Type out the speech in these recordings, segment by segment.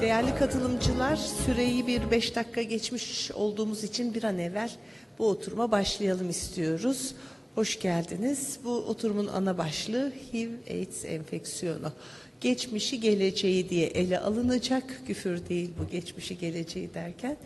Değerli katılımcılar, süreyi bir beş dakika geçmiş olduğumuz için bir an evvel bu oturuma başlayalım istiyoruz. Hoş geldiniz. Bu oturumun ana başlığı HIV-AIDS enfeksiyonu. Geçmişi geleceği diye ele alınacak. Küfür değil bu geçmişi geleceği derken.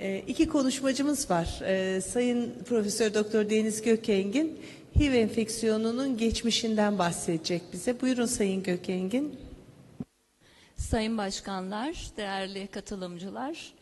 Ee, iki konuşmacımız var. Ee, Sayın Profesör Doktor Deniz Gökengin HIV enfeksiyonunun geçmişinden bahsedecek bize. Buyurun Sayın Gökengin. Sayın Başkanlar, değerli katılımcılar,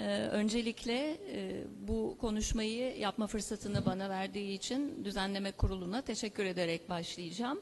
e, öncelikle e, bu konuşmayı yapma fırsatını bana verdiği için düzenleme kuruluna teşekkür ederek başlayacağım.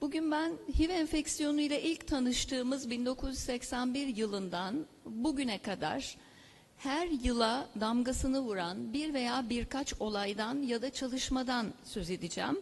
Bugün ben HIV enfeksiyonu ile ilk tanıştığımız 1981 yılından bugüne kadar her yıla damgasını vuran bir veya birkaç olaydan ya da çalışmadan söz edeceğim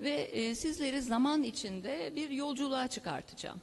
ve e, sizleri zaman içinde bir yolculuğa çıkartacağım.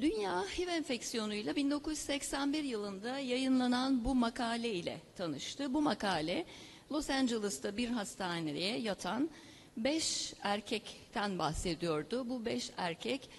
Dünya HIV enfeksiyonuyla 1981 yılında yayınlanan bu makale ile tanıştı. Bu makale Los Angeles'ta bir hastaneye yatan 5 erkekten bahsediyordu. Bu 5 erkek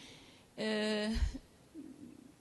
e,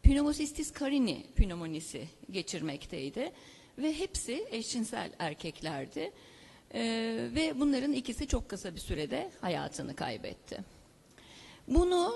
pneumocystis carini pneumonisi geçirmekteydi ve hepsi eşcinsel erkeklerdi. E, ve bunların ikisi çok kısa bir sürede hayatını kaybetti. Bunu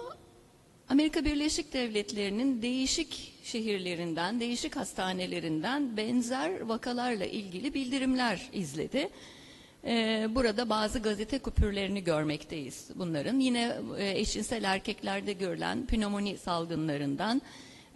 Amerika Birleşik Devletleri'nin değişik şehirlerinden, değişik hastanelerinden benzer vakalarla ilgili bildirimler izledi. Ee, burada bazı gazete kupürlerini görmekteyiz bunların. Yine e, eşcinsel erkeklerde görülen pnömoni salgınlarından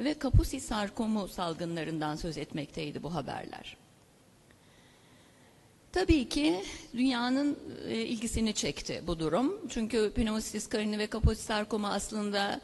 ve kapusi sarkomu salgınlarından söz etmekteydi bu haberler. Tabii ki dünyanın e, ilgisini çekti bu durum. Çünkü pneumocystis carini ve kapusi sarkoma aslında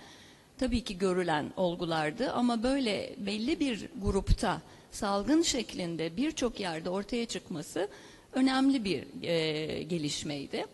tabii ki görülen olgulardı ama böyle belli bir grupta salgın şeklinde birçok yerde ortaya çıkması önemli bir e, gelişmeydi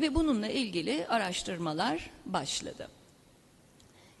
ve bununla ilgili araştırmalar başladı.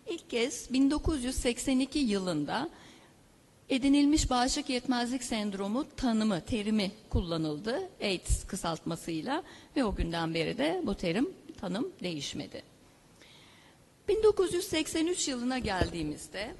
İlk kez 1982 yılında edinilmiş bağışık yetmezlik sendromu tanımı, terimi kullanıldı AIDS kısaltmasıyla ve o günden beri de bu terim, tanım değişmedi. 1983 yılına geldiğimizde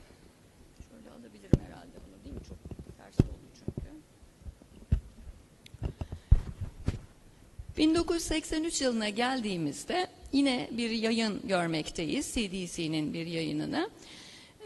şöyle alabilirim herhalde bunu değil mi? Çok ters oldu çünkü. 1983 yılına geldiğimizde yine bir yayın görmekteyiz. CDC'nin bir yayınını.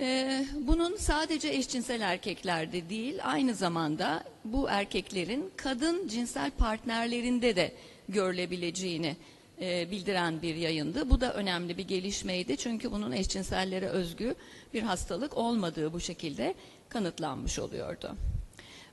Ee, bunun sadece eşcinsel erkeklerde değil, aynı zamanda bu erkeklerin kadın cinsel partnerlerinde de görülebileceğini e, bildiren bir yayındı. Bu da önemli bir gelişmeydi çünkü bunun eşcinsellere özgü bir hastalık olmadığı bu şekilde kanıtlanmış oluyordu.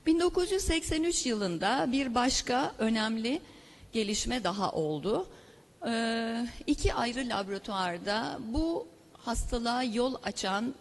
1983 yılında bir başka önemli gelişme daha oldu. Ee, iki ayrı laboratuvarda bu hastalığa yol açan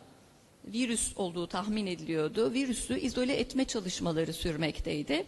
virüs olduğu tahmin ediliyordu. Virüsü izole etme çalışmaları sürmekteydi.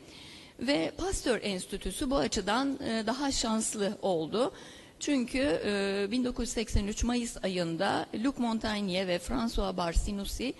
Ve Pasteur Enstitüsü bu açıdan e, daha şanslı oldu. Çünkü e, 1983 Mayıs ayında Luc Montagnier ve François Barsinussi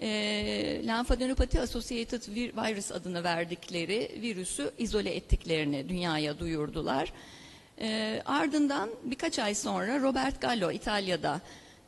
e, lenfadenopati associated virus adını verdikleri virüsü izole ettiklerini dünyaya duyurdular. E, ardından birkaç ay sonra Robert Gallo İtalya'da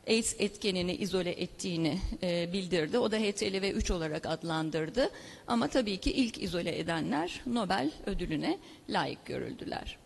AIDS etkenini izole ettiğini e, bildirdi. O da HTLV 3 olarak adlandırdı. Ama tabii ki ilk izole edenler Nobel ödülüne layık görüldüler.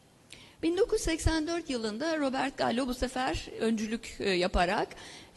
1984 yılında Robert Gallo bu sefer öncülük e, yaparak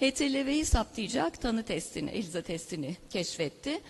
HTLV'yi saptayacak tanı testini, ELISA testini keşfetti.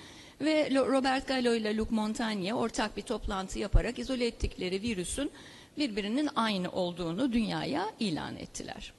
Ve Robert Gallo ile Luc Montagnier ortak bir toplantı yaparak izole ettikleri virüsün birbirinin aynı olduğunu dünyaya ilan ettiler.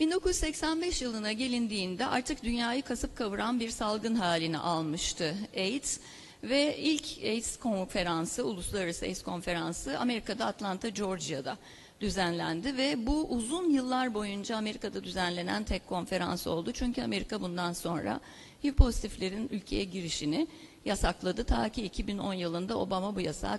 1985 yılına gelindiğinde artık dünyayı kasıp kavuran bir salgın halini almıştı AIDS ve ilk AIDS konferansı, uluslararası AIDS konferansı Amerika'da Atlanta, Georgia'da düzenlendi ve bu uzun yıllar boyunca Amerika'da düzenlenen tek konferans oldu. Çünkü Amerika bundan sonra HIV pozitiflerin ülkeye girişini yasakladı ta ki 2010 yılında Obama bu yasağı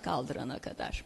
kaldırana kadar.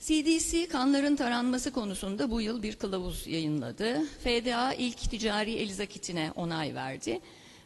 CDC kanların taranması konusunda bu yıl bir kılavuz yayınladı. FDA ilk ticari Eliza kitine onay verdi.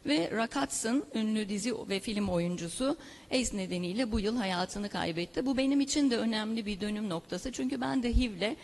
Ve Rock Hudson, ünlü dizi ve film oyuncusu AIDS nedeniyle bu yıl hayatını kaybetti. Bu benim için de önemli bir dönüm noktası. Çünkü ben de HIV'le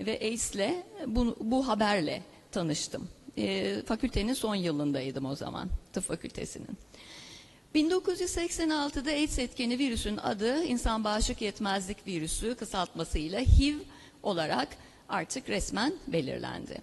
ve AIDS'le bu, bu haberle tanıştım. e, fakültenin son yılındaydım o zaman, tıp fakültesinin. 1986'da AIDS etkeni virüsün adı insan bağışık yetmezlik virüsü kısaltmasıyla HIV olarak artık resmen belirlendi.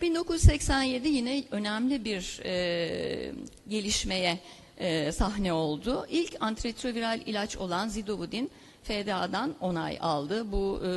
1987 yine önemli bir e, gelişmeye e, sahne oldu. İlk antiretroviral ilaç olan Zidovudin FDA'dan onay aldı. Bu e,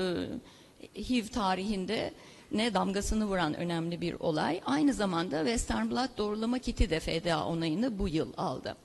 HIV tarihinde ne damgasını vuran önemli bir olay. Aynı zamanda Western Blot doğrulama kiti de FDA onayını bu yıl aldı.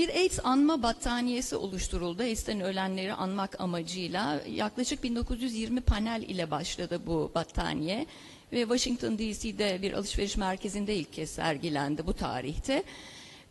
Bir AIDS anma battaniyesi oluşturuldu. AIDS'ten ölenleri anmak amacıyla yaklaşık 1920 panel ile başladı bu battaniye ve Washington DC'de bir alışveriş merkezinde ilk kez sergilendi bu tarihte.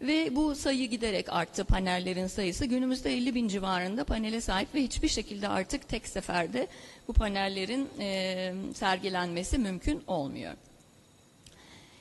Ve bu sayı giderek arttı panellerin sayısı. Günümüzde 50 bin civarında panele sahip ve hiçbir şekilde artık tek seferde bu panellerin e, sergilenmesi mümkün olmuyor.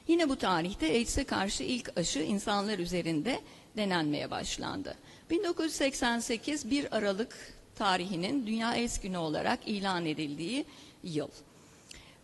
Yine bu tarihte AIDS'e karşı ilk aşı insanlar üzerinde denenmeye başlandı. 1988 1 Aralık tarihinin Dünya AIDS Günü olarak ilan edildiği yıl.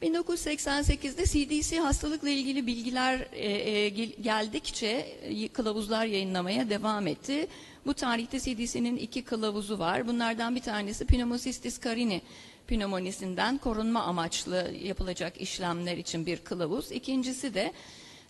1988'de CDC hastalıkla ilgili bilgiler e, e, geldikçe e, kılavuzlar yayınlamaya devam etti. Bu tarihte CDC'nin iki kılavuzu var. Bunlardan bir tanesi Pneumocystis carini pneumonisinden korunma amaçlı yapılacak işlemler için bir kılavuz. İkincisi de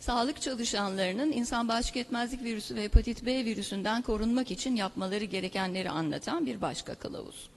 sağlık çalışanlarının insan bağışıklık virüsü ve hepatit B virüsünden korunmak için yapmaları gerekenleri anlatan bir başka kılavuz.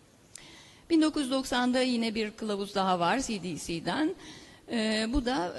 1990'da yine bir kılavuz daha var CDC'den. Ee, bu da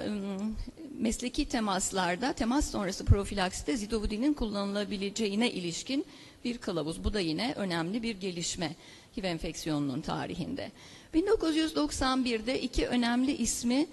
mesleki temaslarda temas sonrası profilaksiste zidovudinin kullanılabileceğine ilişkin bir kılavuz. Bu da yine önemli bir gelişme HIV enfeksiyonunun tarihinde. 1991'de iki önemli ismi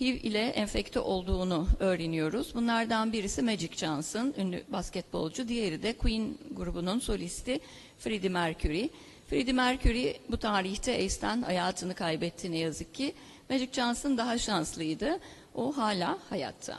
HIV ile enfekte olduğunu öğreniyoruz. Bunlardan birisi Magic Johnson, ünlü basketbolcu. Diğeri de Queen grubunun solisti Freddie Mercury. Freddie Mercury bu tarihte AIDS'ten hayatını kaybetti ne yazık ki. Magic Johnson daha şanslıydı. O hala hayatta.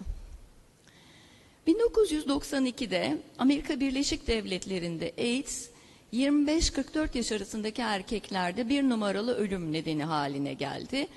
1992'de Amerika Birleşik Devletleri'nde AIDS 25-44 yaş arasındaki erkeklerde bir numaralı ölüm nedeni haline geldi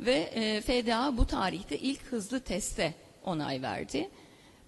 ve e, FDA bu tarihte ilk hızlı teste onay verdi.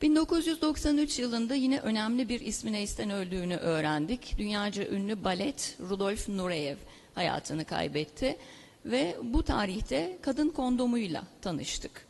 1993 yılında yine önemli bir ismin AIDS'ten öldüğünü öğrendik. Dünyaca ünlü balet Rudolf Nureyev hayatını kaybetti ve bu tarihte kadın kondomuyla tanıştık.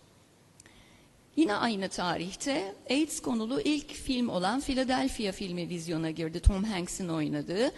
Yine aynı tarihte AIDS konulu ilk film olan Philadelphia filmi vizyona girdi. Tom Hanks'in oynadığı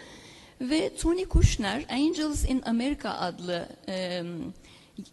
ve Tony Kushner Angels in America adlı e,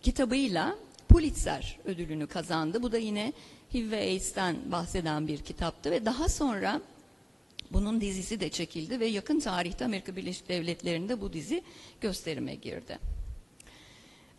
kitabıyla Pulitzer ödülünü kazandı. Bu da yine HIV ve AIDS'ten bahseden bir kitaptı ve daha sonra bunun dizisi de çekildi ve yakın tarihte Amerika Birleşik Devletleri'nde bu dizi gösterime girdi.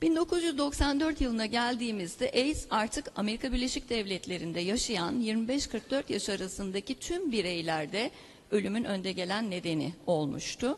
1994 yılına geldiğimizde AIDS artık Amerika Birleşik Devletleri'nde yaşayan 25-44 yaş arasındaki tüm bireylerde ölümün önde gelen nedeni olmuştu.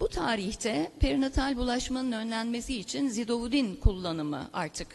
Bu tarihte perinatal bulaşmanın önlenmesi için zidovudin kullanımı artık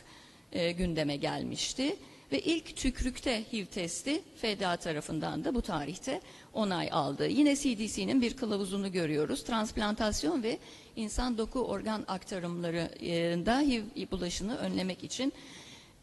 e, gündeme gelmişti. Ve ilk tükrükte HIV testi FDA tarafından da bu tarihte onay aldı. Yine CDC'nin bir kılavuzunu görüyoruz. Transplantasyon ve insan doku organ aktarımlarında HIV bulaşını önlemek için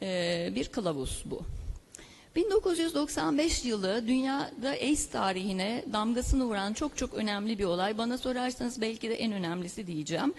e, bir kılavuz bu. 1995 yılı dünyada AIDS tarihine damgasını vuran çok çok önemli bir olay. Bana sorarsanız belki de en önemlisi diyeceğim.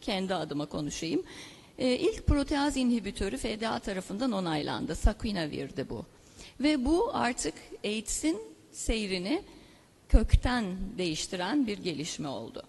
Kendi adıma konuşayım. Ee, ilk proteaz inhibitörü FDA tarafından onaylandı. Saquinavir'di bu. Ve bu artık AIDS'in seyrini kökten değiştiren bir gelişme oldu.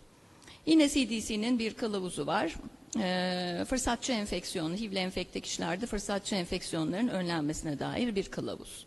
Yine CDC'nin bir kılavuzu var. Ee, fırsatçı enfeksiyonu, HIV'le enfekte kişilerde fırsatçı enfeksiyonların önlenmesine dair bir kılavuz.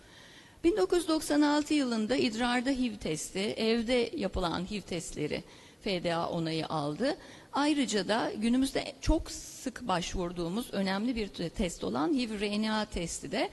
1996 yılında idrarda HIV testi, evde yapılan HIV testleri FDA onayı aldı. Ayrıca da günümüzde çok sık başvurduğumuz önemli bir test olan HIV-RNA testi de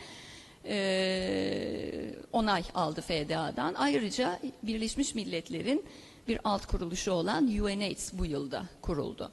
e, onay aldı FDA'dan. Ayrıca Birleşmiş Milletler'in bir alt kuruluşu olan UNAIDS bu yılda kuruldu.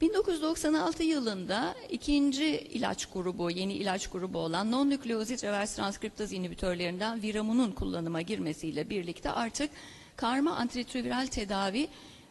1996 yılında ikinci ilaç grubu, yeni ilaç grubu olan non-nükleozit reverse transkriptaz inhibitörlerinden Viramun'un kullanıma girmesiyle birlikte artık karma antiretroviral tedavi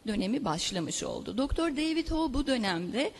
dönemi başlamış oldu. Doktor David Ho bu dönemde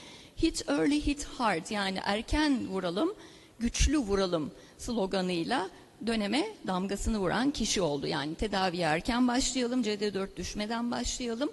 hit early hit hard yani erken vuralım güçlü vuralım sloganıyla döneme damgasını vuran kişi oldu. Yani tedaviye erken başlayalım, CD4 düşmeden başlayalım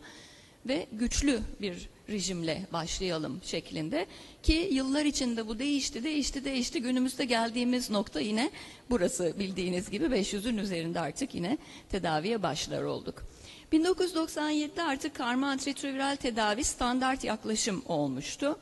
ve güçlü bir rejimle başlayalım şeklinde ki yıllar içinde bu değişti değişti değişti günümüzde geldiğimiz nokta yine burası bildiğiniz gibi 500'ün üzerinde artık yine tedaviye başlar olduk. 1997'de artık karma antiretroviral tedavi standart yaklaşım olmuştu.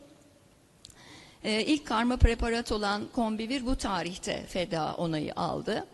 Ee, ilk karma preparat olan Kombivir bu tarihte feda onayı aldı.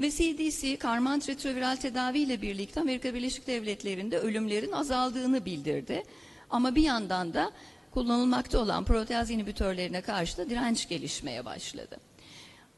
Ve CDC karma antiretroviral tedavi ile birlikte Amerika Birleşik Devletleri'nde ölümlerin azaldığını bildirdi. Ama bir yandan da kullanılmakta olan proteaz inhibitörlerine karşı da direnç gelişmeye başladı.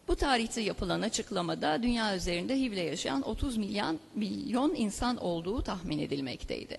Bu tarihte yapılan açıklamada dünya üzerinde HIV ile yaşayan 30 milyon, milyon insan olduğu tahmin edilmekteydi.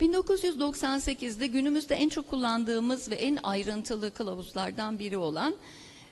1998'de günümüzde en çok kullandığımız ve en ayrıntılı kılavuzlardan biri olan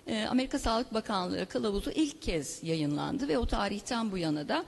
e, Amerika Sağlık Bakanlığı kılavuzu ilk kez yayınlandı ve o tarihten bu yana da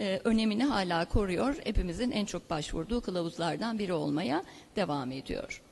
e, önemini hala koruyor. Hepimizin en çok başvurduğu kılavuzlardan biri olmaya devam ediyor.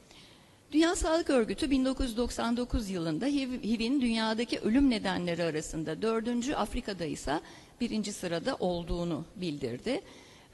Dünya Sağlık Örgütü 1999 yılında HIV, HIV'in dünyadaki ölüm nedenleri arasında dördüncü Afrika'da ise birinci sırada olduğunu bildirdi.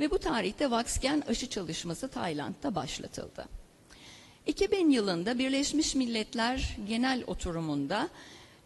Ve bu tarihte Vaxgen aşı çalışması Tayland'da başlatıldı. 2000 yılında Birleşmiş Milletler Genel Oturumu'nda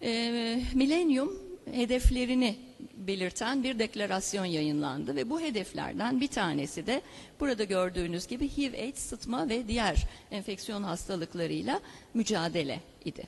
e, milenyum hedeflerini belirten bir deklarasyon yayınlandı ve bu hedeflerden bir tanesi de burada gördüğünüz gibi HIV, AIDS, sıtma ve diğer enfeksiyon hastalıklarıyla mücadele idi.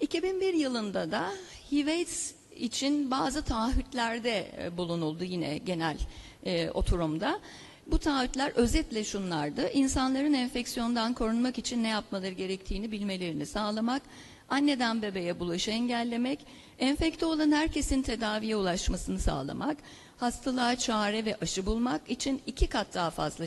2001 yılında da HIV, AIDS için bazı taahhütlerde e, bulunuldu yine genel e, oturumda. Bu taahhütler özetle şunlardı. İnsanların enfeksiyondan korunmak için ne yapmaları gerektiğini bilmelerini sağlamak, anneden bebeğe bulaşı engellemek, enfekte olan herkesin tedaviye ulaşmasını sağlamak, hastalığa çare ve aşı bulmak için iki kat daha fazla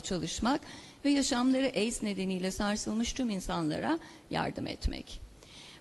çalışmak ve yaşamları AIDS nedeniyle sarsılmış tüm insanlara yardım etmek.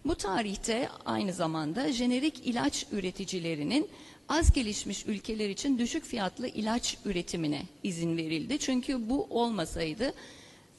Bu tarihte aynı zamanda jenerik ilaç üreticilerinin az gelişmiş ülkeler için düşük fiyatlı ilaç üretimine izin verildi. Çünkü bu olmasaydı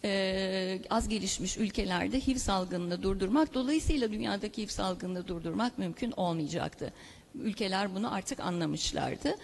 e, az gelişmiş ülkelerde HIV salgınını durdurmak, dolayısıyla dünyadaki HIV salgınını durdurmak mümkün olmayacaktı. Ülkeler bunu artık anlamışlardı.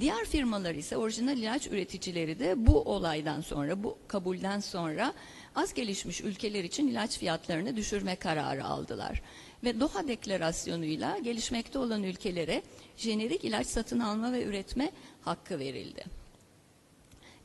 Diğer firmalar ise orijinal ilaç üreticileri de bu olaydan sonra, bu kabulden sonra az gelişmiş ülkeler için ilaç fiyatlarını düşürme kararı aldılar. Ve Doha Deklarasyonu'yla gelişmekte olan ülkelere jenerik ilaç satın alma ve üretme hakkı verildi.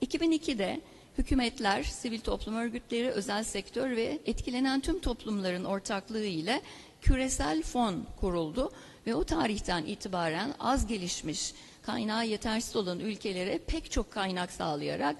2002'de hükümetler, sivil toplum örgütleri, özel sektör ve etkilenen tüm toplumların ortaklığı ile küresel fon kuruldu ve o tarihten itibaren az gelişmiş, kaynağı yetersiz olan ülkelere pek çok kaynak sağlayarak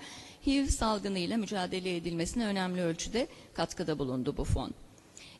HIV salgınıyla mücadele edilmesine önemli ölçüde katkıda bulundu bu fon.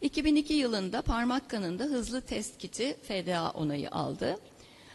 2002 yılında parmak kanında hızlı test kiti FDA onayı aldı.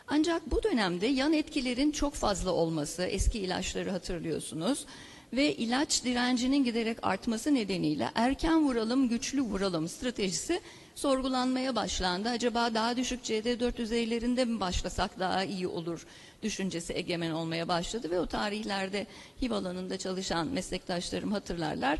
Ancak bu dönemde yan etkilerin çok fazla olması, eski ilaçları hatırlıyorsunuz ve ilaç direncinin giderek artması nedeniyle erken vuralım, güçlü vuralım stratejisi sorgulanmaya başlandı. Acaba daha düşük CD4 düzeylerinde mi başlasak daha iyi olur düşüncesi egemen olmaya başladı ve o tarihlerde HIV alanında çalışan meslektaşlarım hatırlarlar.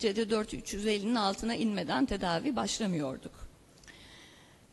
CD4 350'nin altına inmeden tedavi başlamıyorduk.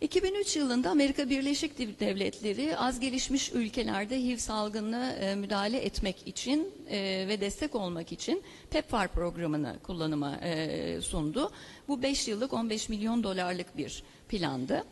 2003 yılında Amerika Birleşik Devletleri az gelişmiş ülkelerde HIV salgınına e, müdahale etmek için e, ve destek olmak için PEPFAR programını kullanıma e, sundu. Bu 5 yıllık 15 milyon dolarlık bir plandı.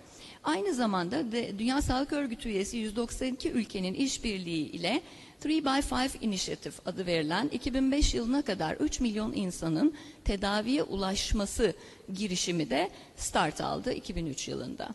Aynı zamanda de, Dünya Sağlık Örgütü üyesi 192 ülkenin işbirliği ile 3 by 5 Initiative adı verilen 2005 yılına kadar 3 milyon insanın tedaviye ulaşması girişimi de start aldı 2003 yılında.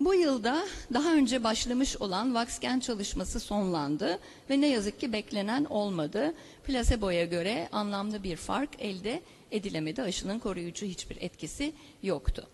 Bu yılda daha önce başlamış olan Vaxgen çalışması sonlandı ve ne yazık ki beklenen olmadı. Plasebo'ya göre anlamlı bir fark elde edilemedi. Aşının koruyucu hiçbir etkisi yoktu.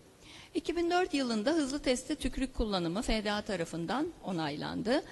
2004 yılında hızlı testte tükürük kullanımı FDA tarafından onaylandı.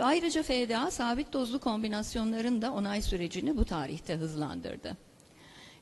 Ayrıca FDA sabit dozlu kombinasyonların da onay sürecini bu tarihte hızlandırdı.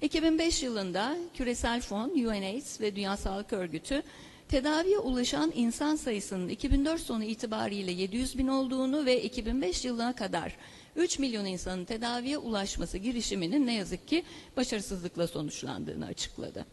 2005 yılında Küresel Fon, UNAIDS ve Dünya Sağlık Örgütü tedaviye ulaşan insan sayısının 2004 sonu itibariyle 700 bin olduğunu ve 2005 yılına kadar 3 milyon insanın tedaviye ulaşması girişiminin ne yazık ki başarısızlıkla sonuçlandığını açıkladı.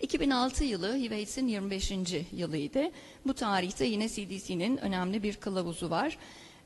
2006 yılı HIV AIDS'in 25. yılıydı. Bu tarihte yine CDC'nin önemli bir kılavuzu var.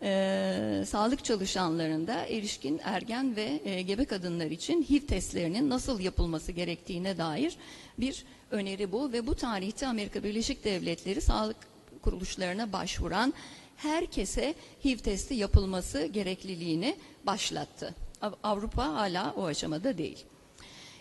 Ee, sağlık çalışanlarında erişkin, ergen ve e, gebe kadınlar için HIV testlerinin nasıl yapılması gerektiğine dair bir öneri bu ve bu tarihte Amerika Birleşik Devletleri sağlık kuruluşlarına başvuran herkese HIV testi yapılması gerekliliğini başlattı. Av- Avrupa hala o aşamada değil.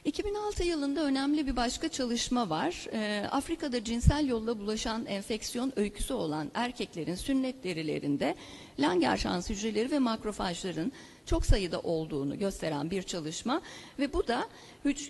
2006 yılında önemli bir başka çalışma var. Ee, Afrika'da cinsel yolla bulaşan enfeksiyon öyküsü olan erkeklerin sünnet derilerinde Langerhans hücreleri ve makrofajların çok sayıda olduğunu gösteren bir çalışma ve bu da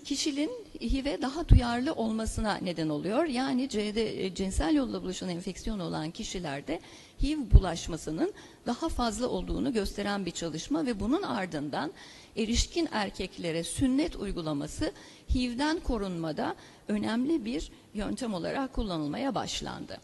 kişinin HIV'e daha duyarlı olmasına neden oluyor. Yani C'de e, cinsel yolla bulaşan enfeksiyon olan kişilerde HIV bulaşmasının daha fazla olduğunu gösteren bir çalışma ve bunun ardından erişkin erkeklere sünnet uygulaması HIV'den korunmada önemli bir yöntem olarak kullanılmaya başlandı.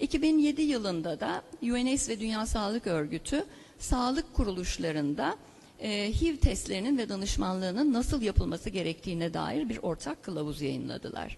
2007 yılında da UNAIDS ve Dünya Sağlık Örgütü sağlık kuruluşlarında e, HIV testlerinin ve danışmanlığının nasıl yapılması gerektiğine dair bir ortak kılavuz yayınladılar.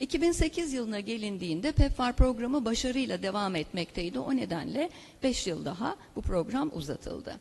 2008 yılına gelindiğinde PEPFAR programı başarıyla devam etmekteydi. O nedenle 5 yıl daha bu program uzatıldı.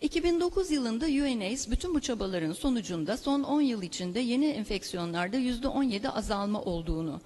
2009 yılında UNAIDS bütün bu çabaların sonucunda son 10 yıl içinde yeni enfeksiyonlarda %17 azalma olduğunu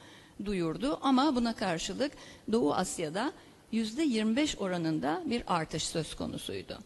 duyurdu ama buna karşılık Doğu Asya'da %25 oranında bir artış söz konusuydu.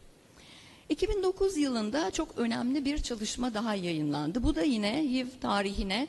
2009 yılında çok önemli bir çalışma daha yayınlandı. Bu da yine HIV tarihine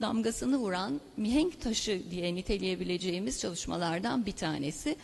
damgasını vuran mihenk taşı diye niteleyebileceğimiz çalışmalardan bir tanesi.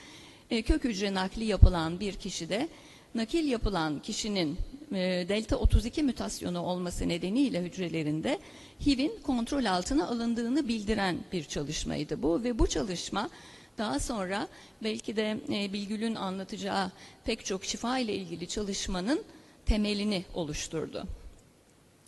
E, kök hücre nakli yapılan bir kişide nakil yapılan kişinin e, delta 32 mutasyonu olması nedeniyle hücrelerinde HIV'in kontrol altına alındığını bildiren bir çalışmaydı bu ve bu çalışma daha sonra belki de e, Bilgül'ün anlatacağı pek çok şifa ile ilgili çalışmanın temelini oluşturdu.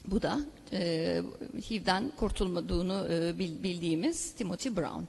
Bu da e, HIV'den kurtulmadığını e, bil- bildiğimiz Timothy Brown.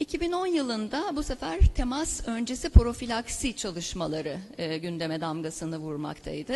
2010 yılında bu sefer temas öncesi profilaksi çalışmaları e, gündeme damgasını vurmaktaydı.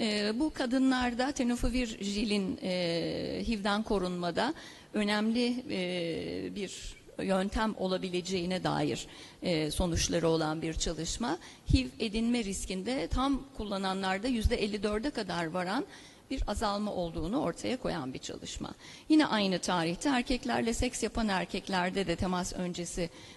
E, bu kadınlarda tenofovir jilin e, HIV'den korunmada önemli e, bir yöntem olabileceğine dair e, sonuçları olan bir çalışma. HIV edinme riskinde tam kullananlarda %54'e kadar varan bir azalma olduğunu ortaya koyan bir çalışma. Yine aynı tarihte erkeklerle seks yapan erkeklerde de temas öncesi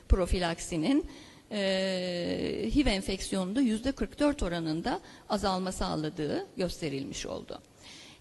profilaksinin e, HIV enfeksiyonunda yüzde 44 oranında azalma sağladığı gösterilmiş oldu.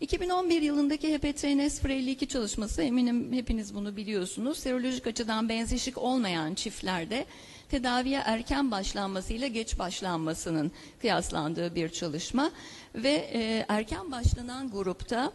2011 yılındaki HPTNS 052 çalışması eminim hepiniz bunu biliyorsunuz. Serolojik açıdan benzeşik olmayan çiftlerde tedaviye erken başlanmasıyla geç başlanmasının kıyaslandığı bir çalışma ve e, erken başlanan grupta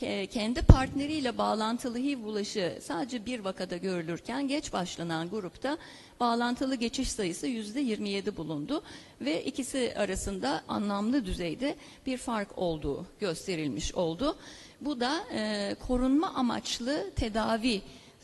ke- kendi partneriyle bağlantılı HIV bulaşı sadece bir vakada görülürken geç başlanan grupta bağlantılı geçiş sayısı yüzde 27 bulundu ve ikisi arasında anlamlı düzeyde bir fark olduğu gösterilmiş oldu. Bu da e, korunma amaçlı tedavi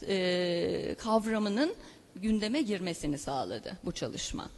e, kavramının gündeme girmesini sağladı bu çalışma.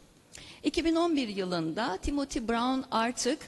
2011 yılında Timothy Brown artık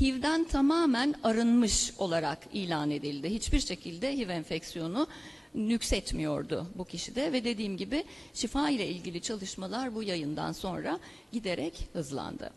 HIV'den tamamen arınmış olarak ilan edildi. Hiçbir şekilde HIV enfeksiyonu nüksetmiyordu bu kişide ve dediğim gibi şifa ile ilgili çalışmalar bu yayından sonra giderek hızlandı.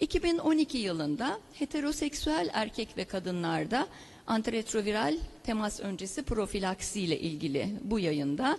2012 yılında heteroseksüel erkek ve kadınlarda antiretroviral temas öncesi profilaksi ile ilgili bu yayında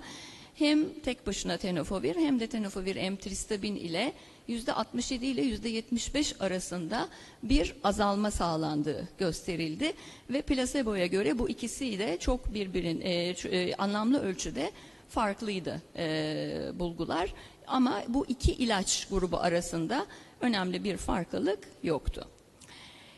hem tek başına tenofovir hem de tenofovir emtristabin ile %67 ile %75 arasında bir azalma sağlandığı gösterildi ve plaseboya göre bu ikisi de çok birbirin e, e, anlamlı ölçüde farklıydı e, bulgular ama bu iki ilaç grubu arasında önemli bir farklılık yoktu.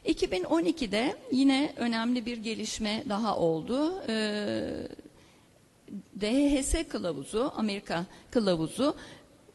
2012'de yine önemli bir gelişme daha oldu. Ee, DHS kılavuzu, Amerika kılavuzu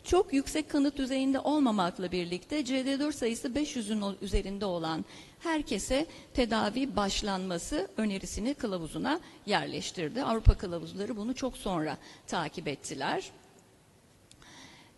çok yüksek kanıt düzeyinde olmamakla birlikte CD4 sayısı 500'ün o- üzerinde olan herkese tedavi başlanması önerisini kılavuzuna yerleştirdi. Avrupa kılavuzları bunu çok sonra takip ettiler.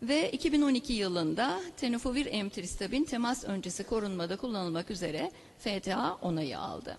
Ve 2012 yılında tenofovir emtristabin temas öncesi korunmada kullanılmak üzere FTA onayı aldı.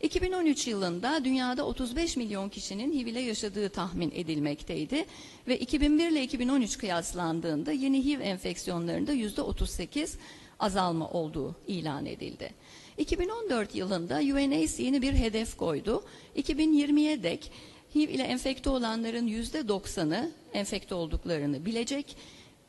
2013 yılında dünyada 35 milyon kişinin HIV ile yaşadığı tahmin edilmekteydi ve 2001 ile 2013 kıyaslandığında yeni HIV enfeksiyonlarında %38 azalma olduğu ilan edildi. 2014 yılında UNAIDS yeni bir hedef koydu. 2020'ye dek HIV ile enfekte olanların %90'ı enfekte olduklarını bilecek.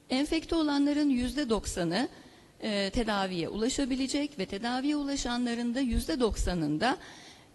Enfekte olanların %90'ı e, tedaviye ulaşabilecek ve tedaviye ulaşanların da %90'ında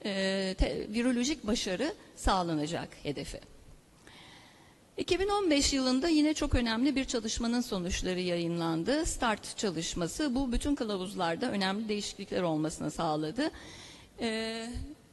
e, te- virolojik başarı sağlanacak hedefi. 2015 yılında yine çok önemli bir çalışmanın sonuçları yayınlandı. START çalışması bu bütün kılavuzlarda önemli değişiklikler olmasını sağladı. Ee,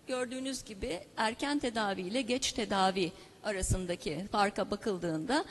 gördüğünüz gibi erken tedavi ile geç tedavi arasındaki farka bakıldığında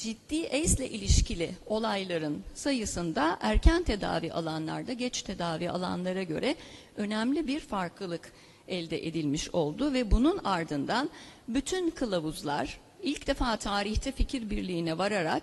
ciddi AIDS ile ilişkili olayların sayısında erken tedavi alanlarda geç tedavi alanlara göre önemli bir farklılık elde edilmiş oldu ve bunun ardından bütün kılavuzlar ilk defa tarihte fikir birliğine vararak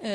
e,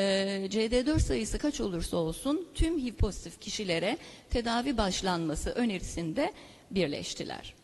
CD4 sayısı kaç olursa olsun tüm HIV kişilere tedavi başlanması önerisinde birleştiler.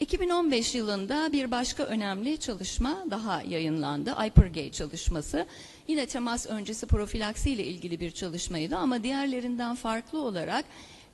2015 yılında bir başka önemli çalışma daha yayınlandı. Hypergay çalışması. Yine temas öncesi profilaksi ile ilgili bir çalışmaydı ama diğerlerinden farklı olarak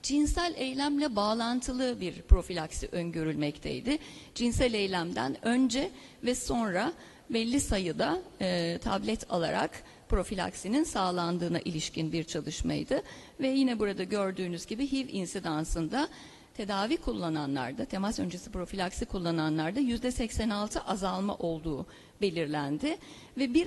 cinsel eylemle bağlantılı bir profilaksi öngörülmekteydi. Cinsel eylemden önce ve sonra belli sayıda e, tablet alarak profilaksinin sağlandığına ilişkin bir çalışmaydı. Ve yine burada gördüğünüz gibi HIV insidansında tedavi kullananlarda, temas öncesi profilaksi kullananlarda yüzde 86 azalma olduğu belirlendi. Ve bir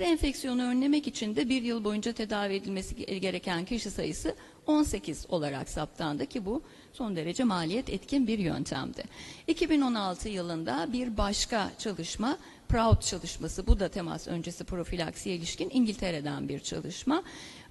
enfeksiyonu önlemek için de bir yıl boyunca tedavi edilmesi gereken kişi sayısı 18 olarak saptandı ki bu son derece maliyet etkin bir yöntemdi. 2016 yılında bir başka çalışma PROUD çalışması bu da temas öncesi profilaksiye ilişkin İngiltere'den bir çalışma.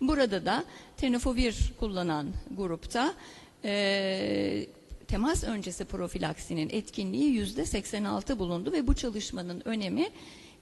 Burada da tenofovir kullanan grupta temas öncesi profilaksinin etkinliği yüzde 86 bulundu ve bu çalışmanın önemi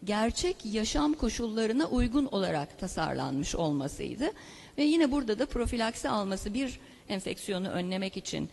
gerçek yaşam koşullarına uygun olarak tasarlanmış olmasıydı. Ve yine burada da profilaksi alması bir enfeksiyonu önlemek için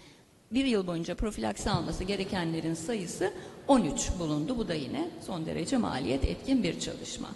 bir yıl boyunca profilaksi alması gerekenlerin sayısı 13 bulundu. Bu da yine son derece maliyet etkin bir çalışma.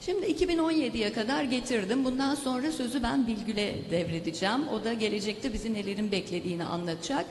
Şimdi 2017'ye kadar getirdim. Bundan sonra sözü ben Bilgül'e devredeceğim. O da gelecekte bizi nelerin beklediğini anlatacak.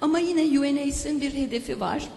Ama yine UNAIDS'in bir hedefi var.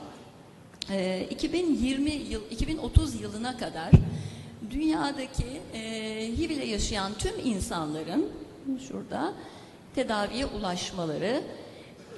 Ee, 2020 yıl, 2030 yılına kadar dünyadaki e, HIV ile yaşayan tüm insanların şurada tedaviye ulaşmaları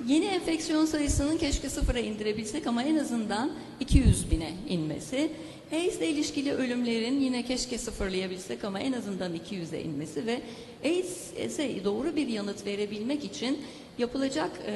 Yeni enfeksiyon sayısının keşke sıfıra indirebilsek ama en azından 200 bine inmesi. AIDS ile ilişkili ölümlerin yine keşke sıfırlayabilsek ama en azından 200'e inmesi ve AIDS'e doğru bir yanıt verebilmek için yapılacak e,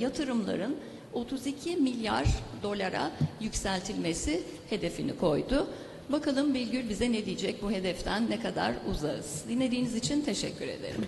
yatırımların 32 milyar dolara yükseltilmesi hedefini koydu. Bakalım Bilgül bize ne diyecek bu hedeften ne kadar uzağız. Dinlediğiniz için teşekkür ederim.